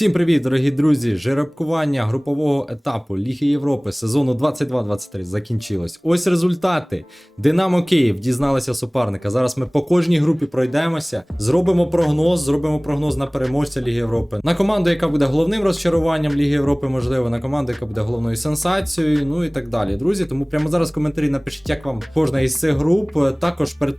Всім привіт, дорогі друзі! Жеребкування групового етапу Ліги Європи сезону 22-23 закінчилось. Ось результати. Динамо Київ дізналися суперника. Зараз ми по кожній групі пройдемося. Зробимо прогноз, зробимо прогноз на переможця Ліги Європи. На команду, яка буде головним розчаруванням Ліги Європи, можливо, на команду, яка буде головною сенсацією, ну і так далі. Друзі, тому прямо зараз в коментарі напишіть, як вам кожна із цих груп. Також перед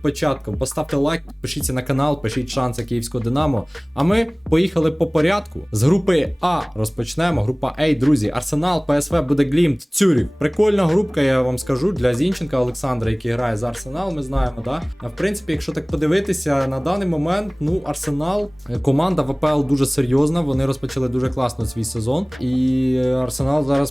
початком поставте лайк, підпишіться на канал, пишіть шанси київського Динамо. А ми поїхали по порядку. З групи А розпочнемо. Група А, друзі, Арсенал, ПСВ, буде Глімт, Цюрів. Прикольна групка, я вам скажу, для Зінченка Олександра, який грає за Арсенал, ми знаємо, да? А в принципі, якщо так подивитися, на даний момент, ну, Арсенал, е, команда в АПЛ дуже серйозна. Вони розпочали дуже класно свій сезон. І Арсенал зараз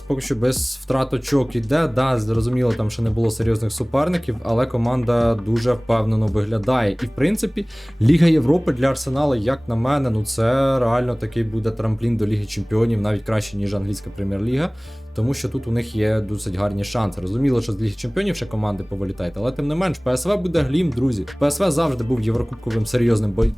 поки що без втрат очок іде. Да, зрозуміло, там ще не було серйозних суперників, але команда дуже впевнено виглядає. І в принципі, Ліга Європи для Арсенала, як на мене, ну це реально такий буде трамплін до Ліги Чемпіонів, навіть краще, ніж англійська прем'єр-ліга. Тому що тут у них є досить гарні шанси. Розуміло, що з Ліги Чемпіонів ще команди повилітають, але тим не менш, ПСВ буде глім, друзі. ПСВ завжди був єврокубковим серйозним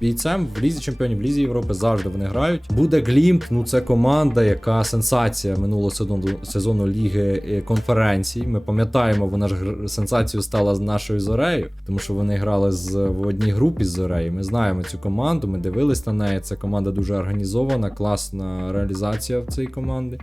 бійцем. В Лізі Чемпіонів, в Лізі Європи завжди вони грають. Буде глім, ну це команда, яка сенсація минулого сезону сезону Ліги е, конференцій. Ми пам'ятаємо, вона ж сенсацією стала з нашою зорею, тому що вони грали з в одній групі з зорею. Ми знаємо цю команду. Ми дивились на неї. Це команда дуже організована, класна реалізація в цій команди.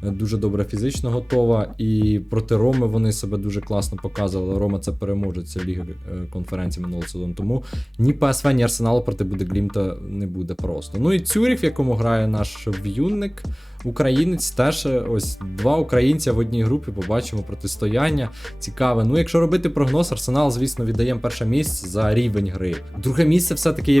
Е, Дуже добре фізично готова. І проти Роми вони себе дуже класно показували. Рома це переможець Ліги е, конференції минулого сезону. Тому ні ПСВ, ні Арсеналу проти буде Глімта не буде просто. Ну і Цюріх, в якому грає наш в'юнник. Українець теж ось два українця в одній групі побачимо протистояння. Цікаве. Ну, якщо робити прогноз, Арсенал, звісно, віддаємо перше місце за рівень гри. Друге місце все-таки я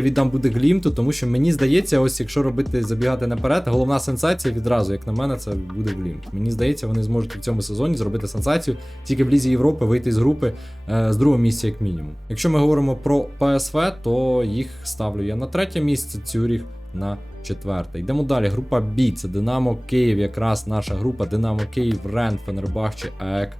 віддам буде Глімту, тому що мені здається, ось якщо робити забігати наперед, головна сенсація відразу, як на мене, це буде Глімт. Мені здається, вони зможуть в цьому сезоні зробити сенсацію тільки в Лізі Європи, вийти з групи е, з другого місця, як мінімум. Якщо ми говоримо про ПСВ, то їх ставлю я на третє місце, Цюріх на четверте. Йдемо далі. Група Б. Це Динамо Київ, якраз наша група Динамо Київ, Рен, Фенербахче, АЕК,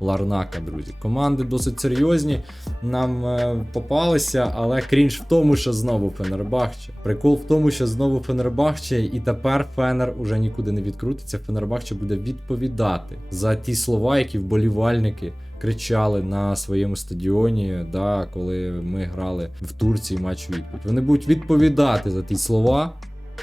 Ларнака, друзі. Команди досить серйозні нам е, попалися, але крінж в тому, що знову Фенербахче. Прикол в тому, що знову Фенербахче, і тепер Фенер уже нікуди не відкрутиться. Фенербахче буде відповідати за ті слова, які вболівальники. Кричали на своєму стадіоні, да, коли ми грали в Турції матч відповідь. Вони будуть відповідати за ті слова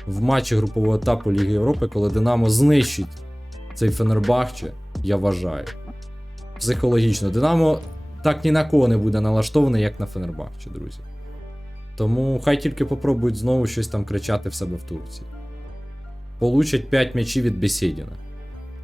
в матчі групового етапу Ліги Європи, коли Динамо знищить цей Фенербахче, я вважаю. Психологічно. Динамо так ні на кого не буде налаштований, як на Фенербахче, друзі. Тому хай тільки попробують знову щось там кричати в себе в Турції. Получать 5 м'ячів від Бесідіна.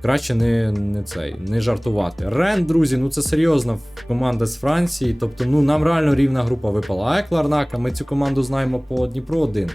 Краще не, не цей, не жартувати. Рен, друзі, ну це серйозна команда з Франції. Тобто, ну нам реально рівна група випала. А Ларнака, ми цю команду знаємо по Дніпро 1.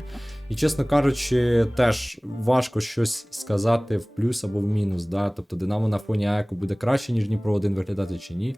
І, чесно кажучи, теж важко щось сказати в плюс або в мінус. Да? Тобто Динамо на фоні АЕКу буде краще, ніж Дніпро 1 виглядати чи ні.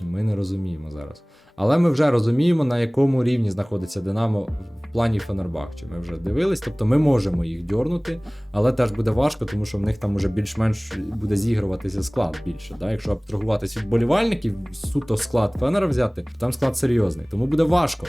Ми не розуміємо зараз. Але ми вже розуміємо, на якому рівні знаходиться Динамо в плані Фенербахче. Ми вже дивились, тобто ми можемо їх дьорнути, але теж буде важко, тому що в них там уже більш-менш буде зігруватися склад більше. Да? Якщо абстрагуватись від болівальників, суто склад Фенера взяти, то там склад серйозний, тому буде важко.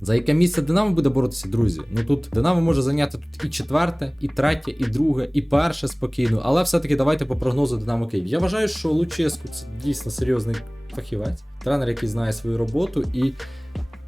За яке місце Динамо буде боротися, друзі? Ну тут Динамо може зайняти тут і четверте, і третє, і друге, і перше спокійно. Але все-таки давайте по прогнозу Динамо Київ. Я вважаю, що Луческу це дійсно серйозний фахівець, тренер, який знає свою роботу, і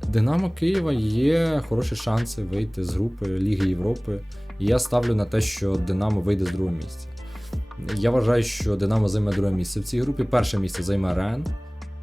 Динамо Києва є хороші шанси вийти з групи Ліги Європи. І я ставлю на те, що Динамо вийде з другого місця. Я вважаю, що Динамо займе друге місце в цій групі. Перше місце займе Рен,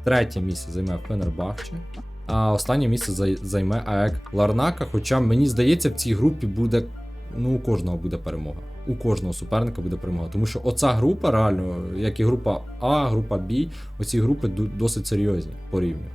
третє місце займе Фенербахче. А останнє місце займе АЕК Ларнака. Хоча мені здається, в цій групі буде. Ну, у кожного буде перемога. У кожного суперника буде перемога. Тому що оця група, реально, як і група А, група Б, оці групи досить серйозні по рівню.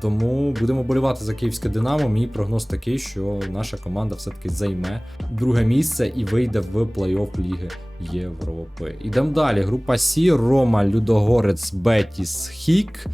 Тому будемо болівати за київське Динамо. Мій прогноз такий, що наша команда все-таки займе друге місце і вийде в плей-офф Ліги Європи. Ідемо далі. Група Сі, Рома, Людогорець, Бетіс, Хік.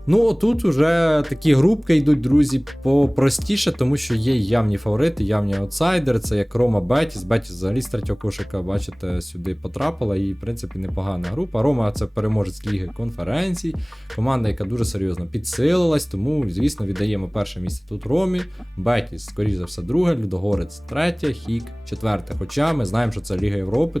Ну, тут вже такі групки йдуть, друзі, попростіше, тому що є явні фаворити, явні аутсайдери. Це як Рома Бетіс. Бетіс взагалі з третього кошика, бачите, сюди потрапила. І, в принципі, непогана група. Рома це переможець Ліги конференцій. Команда, яка дуже серйозно підсилилась, тому, звісно, віддаємо перше місце тут Ромі. Бетіс, скоріш за все, друге, Людогорець третє, Хік, четверте. Хоча ми знаємо, що це Ліга Європи.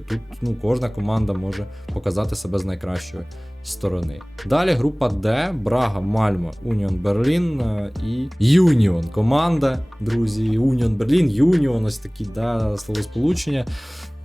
Тут ну, кожна команда може показати себе з найкращої сторони. Далі група Д, Брага, Мальмо, Уніон Берлін е, і Юніон. Команда, друзі, Уніон Берлін, Юніон, ось такі да, словосполучення.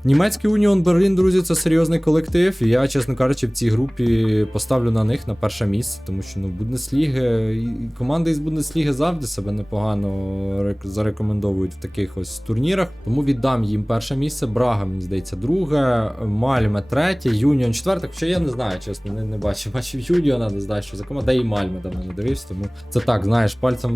Німецький Уніон Берлін, друзі, це серйозний колектив. Я, чесно кажучи, в цій групі поставлю на них на перше місце, тому що ну, Бундесліги, команди із Бундесліги завжди себе непогано зарекомендовують в таких ось турнірах. Тому віддам їм перше місце. Брага, мені здається, друге, Мальме третє, Юніон четверте. Хоча я не знаю, чесно, не, не бачив. Бачив Юніона, не знаю, що за команда, і Мальме давно не дивився. Тому це так, знаєш, пальцем в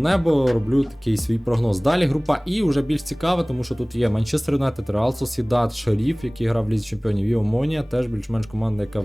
небо роблю такий свій прогноз. Далі група І вже більш цікава, тому що тут є Манчестер Юнайтед, Реал Сосідат, Шеріф, який грав в Лізі Чемпіонів, і Омонія, теж більш-менш команда, яка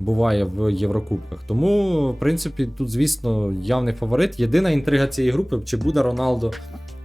буває в Єврокубках. Тому, в принципі, тут, звісно, явний фаворит. Єдина інтрига цієї групи, чи буде Роналдо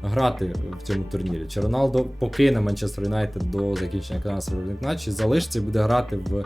грати в цьому турнірі. Чи Роналдо покине Манчестер Юнайтед до закінчення трансферних матчів, чи залишиться і буде грати в.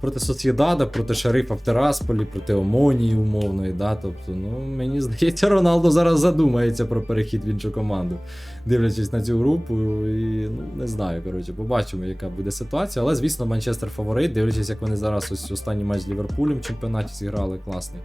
Проти Сосєдада, проти Шерифа в Терасполі, проти Омонії умовної, да. Тобто, ну мені здається, Роналдо зараз задумається про перехід в іншу команду, дивлячись на цю групу. І ну не знаю, коротше, побачимо, яка буде ситуація. Але, звісно, Манчестер фаворит, дивлячись, як вони зараз ось останній матч з Ліверпулем в чемпіонаті зіграли класний.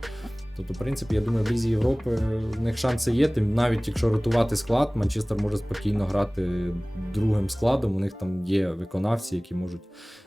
Тобто, в принципі, я думаю, в Лізі Європи в них шанси є. Тим навіть якщо ротувати склад, Манчестер може спокійно грати другим складом. У них там є виконавці, які можуть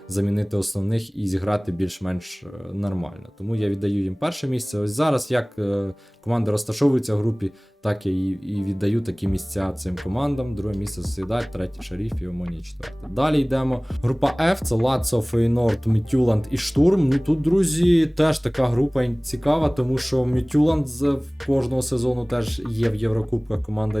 замінити основних і зіграти більш-менш е, нормально. Тому я віддаю їм перше місце. Ось зараз як команда команди розташовуються в групі, так я і, віддаю такі місця цим командам. Друге місце Сосідат, третє Шаріф і Омонія четверте. Далі йдемо. Група F, це Лацо, Фейнорд, Мітюланд і Штурм. Ну тут, друзі, теж така група цікава, тому що Мітюланд з кожного сезону теж є в Єврокубках. Команда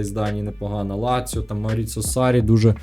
із Данії непогана. Лаціо, там Маріцо Сарі, дуже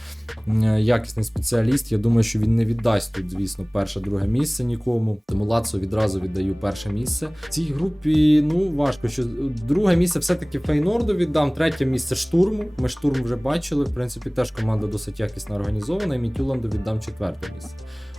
якісний спеціаліст. Я думаю, що він не віддасть тут, звісно, перше, друге місце нікому. Тому Лацо відразу віддаю перше місце. В цій групі, ну важко, що друге місце все-таки Фейнорду віддам, третє місце штурму. Ми штурм вже бачили. В принципі, теж команда досить якісно організована. І Мітюланду віддам четверте місце.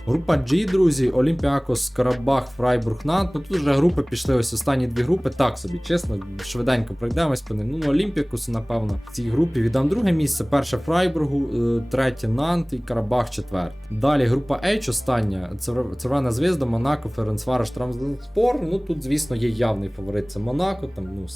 Група G, друзі, Олімпіакос, Карабах, Фрайбург, Нант. Ну тут вже групи пішли ось останні дві групи. Так собі, чесно, швиденько пройдемось по ним. Ну, Олімпіакосу, напевно, в цій групі віддам друге місце. Перше Фрайбургу, е, третє Нант і Карабах четверте. Далі група H, остання. Цер- Червона звізда, Монако, Ференцвараш, Трамспор. Ну тут, звісно, є явний фаворит. Це Монако. Там ну,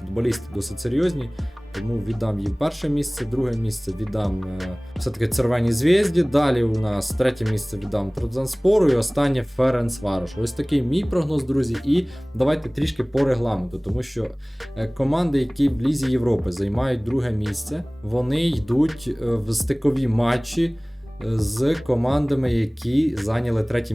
футболісти досить серйозні. Тому віддам їм перше місце, друге місце віддам е, все-таки Червоній Звізді. Далі у нас третє місце віддам Трабзанспору і останнє Ференц Варош. Ось такий мій прогноз, друзі. І давайте трішки по регламенту, тому що е, команди, які в Лізі Європи займають друге місце, вони йдуть е, в стикові матчі. Е, З командами, які зайняли третє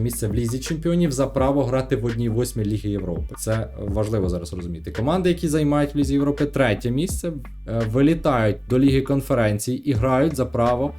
місце в Лізі Чемпіонів за право грати в одній восьмій Ліги Європи. Це важливо зараз розуміти. Команди, які займають в Лізі Європи третє місце, е, вилітають до Ліги конференцій і грають за право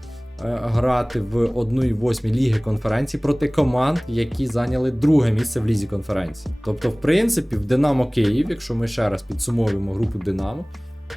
е, грати в 1-8 Ліги конференцій проти команд, які зайняли друге місце в Лізі конференції. Тобто, в принципі, в Динамо Київ, якщо ми ще раз підсумовуємо групу Динамо.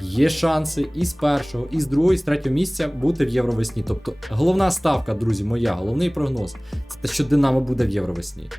Є шанси і з першого, і з другого, і з третього місця бути в Євровесні. Тобто, головна ставка, друзі, моя, головний прогноз це те, що Динамо буде в Євровесні.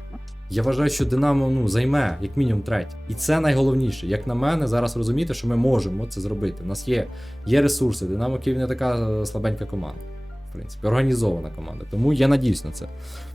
Я вважаю, що Динамо ну, займе як мінімум третє. І це найголовніше. Як на мене, зараз розуміти, що ми можемо це зробити. У нас є, є ресурси. Динамо Київ не така е, слабенька команда. В принципі, організована команда. Тому я надіюсь на це.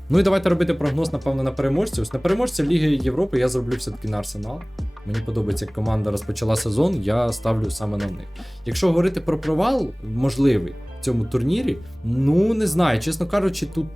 Ну і давайте робити прогноз, напевно, на переможця. Ось на переможця Ліги Європи я зроблю все-таки на Арсенал. Мені подобається, як команда розпочала сезон, я ставлю саме на них. Якщо говорити про провал, можливий в цьому турнірі, ну не знаю, чесно кажучи, тут,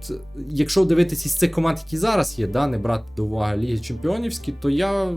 якщо дивитися із цих команд, які зараз є, да, не брати до уваги Ліги Чемпіонівські, то я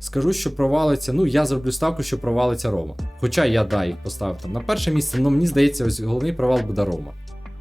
скажу, що провалиться. Ну, я зроблю ставку, що провалиться Рома. Хоча я да, їх поставив там на перше місце, але мені здається, ось головний провал буде Рома.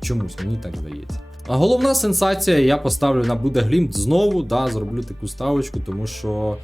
Чомусь, мені так здається. А головна сенсація, я поставлю на буде Глімт знову, да, зроблю таку ставочку, тому що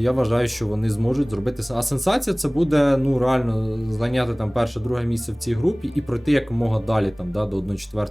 я вважаю, що вони зможуть зробити. А сенсація це буде ну реально зайняти там перше-друге місце в цій групі і пройти якомога далі там, да, до 1-4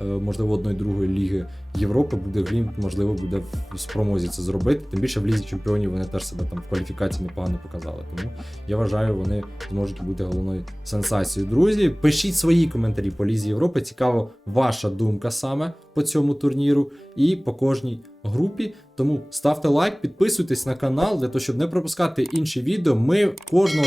е, можливо, одної другої ліги Європи буде Глімп, можливо, буде в спромозі це зробити. Тим більше в лізі чемпіонів вони теж себе там в кваліфікації непогано показали. Тому я вважаю, вони зможуть бути головною сенсацією. Друзі, пишіть свої коментарі по лізі Європи. Цікаво, ваша думка саме по цьому турніру і по кожній групі. Тому ставте лайк, підписуйтесь на канал для того, щоб не пропускати інші відео. Ми кожного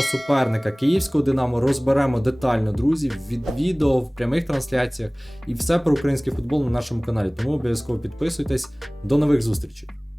суперника київського Динамо розберемо детально, друзі, від відео в прямих трансляціях і все про український футбол на нашому каналі. Тому обов'язково підписуйтесь. До нових зустрічей.